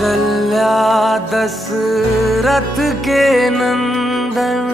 कौशल्या दशरथ के नंदन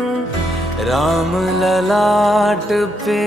राम ललाट पे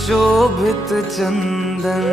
शोभित चंदन।